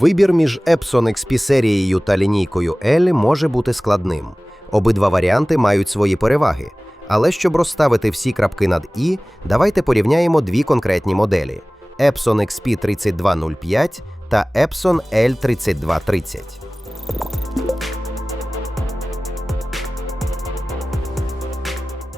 Вибір між Epson XP серією та лінійкою L може бути складним. Обидва варіанти мають свої переваги. Але щоб розставити всі крапки над І, давайте порівняємо дві конкретні моделі: Epson XP 3205 та Epson L3230.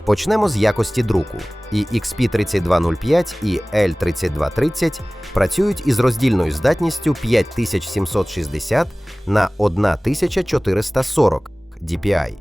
Почнемо з якості друку. І XP3205 і L3230 працюють із роздільною здатністю 5760 на 1440 DPI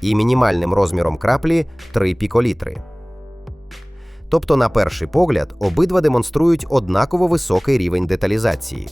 і мінімальним розміром краплі 3 піколітри. Тобто, на перший погляд, обидва демонструють однаково високий рівень деталізації.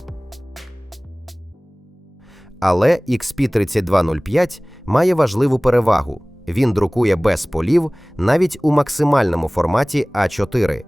Але XP3205 має важливу перевагу. Він друкує без полів навіть у максимальному форматі А4,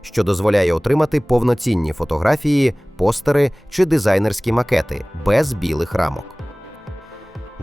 що дозволяє отримати повноцінні фотографії, постери чи дизайнерські макети без білих рамок.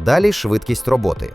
Далі швидкість роботи.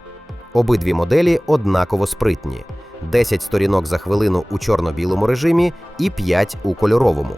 Обидві моделі однаково спритні: 10 сторінок за хвилину у чорно-білому режимі і 5 у кольоровому.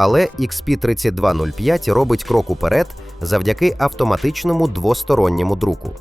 Але XP3205 робить крок уперед завдяки автоматичному двосторонньому друку.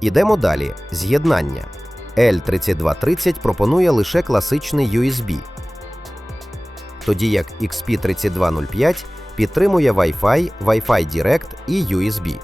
Ідемо далі. З'єднання. L3230 пропонує лише класичний USB, тоді як XP3205 підтримує Wi-Fi, Wi-Fi Direct і USB.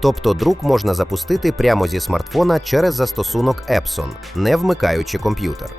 Тобто друк можна запустити прямо зі смартфона через застосунок Epson, не вмикаючи комп'ютер.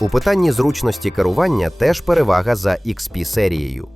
У питанні зручності керування теж перевага за XP серією.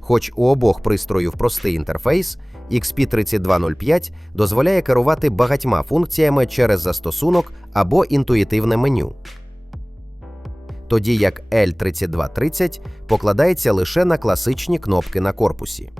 Хоч у обох пристроїв простий інтерфейс, XP3205 дозволяє керувати багатьма функціями через застосунок або інтуїтивне меню. Тоді як L3230 покладається лише на класичні кнопки на корпусі.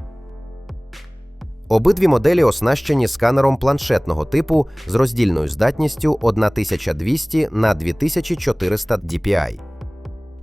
Обидві моделі оснащені сканером планшетного типу з роздільною здатністю 1200 на 2400 DPI.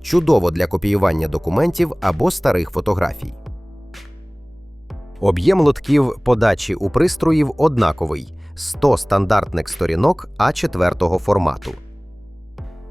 Чудово для копіювання документів або старих фотографій. Об'єм лотків подачі у пристроїв однаковий 100 стандартних сторінок А4 формату.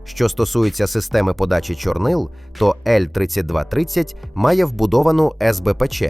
Що стосується системи подачі чорнил, то L3230 має вбудовану СБПЧ,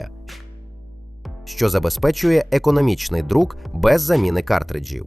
що забезпечує економічний друк без заміни картриджів.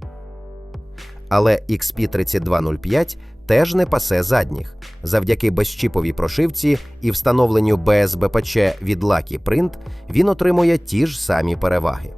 Але XP3205 теж не пасе задніх. Завдяки безчіповій прошивці і встановленню БСБПЧ від Lucky Print він отримує ті ж самі переваги.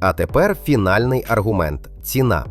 А тепер фінальний аргумент ціна.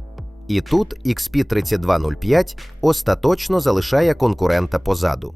І тут XP3205 остаточно залишає конкурента позаду.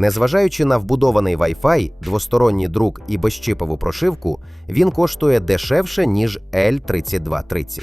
Незважаючи на вбудований Wi-Fi, двосторонній друк і безчипову прошивку, він коштує дешевше, ніж L3230.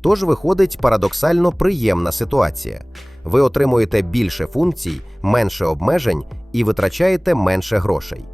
Тож виходить парадоксально приємна ситуація. Ви отримуєте більше функцій, менше обмежень і витрачаєте менше грошей.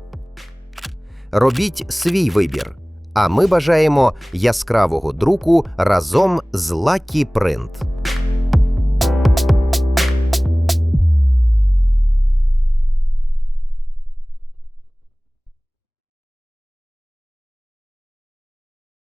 Робіть свій вибір. А ми бажаємо яскравого друку разом з Lucky Print.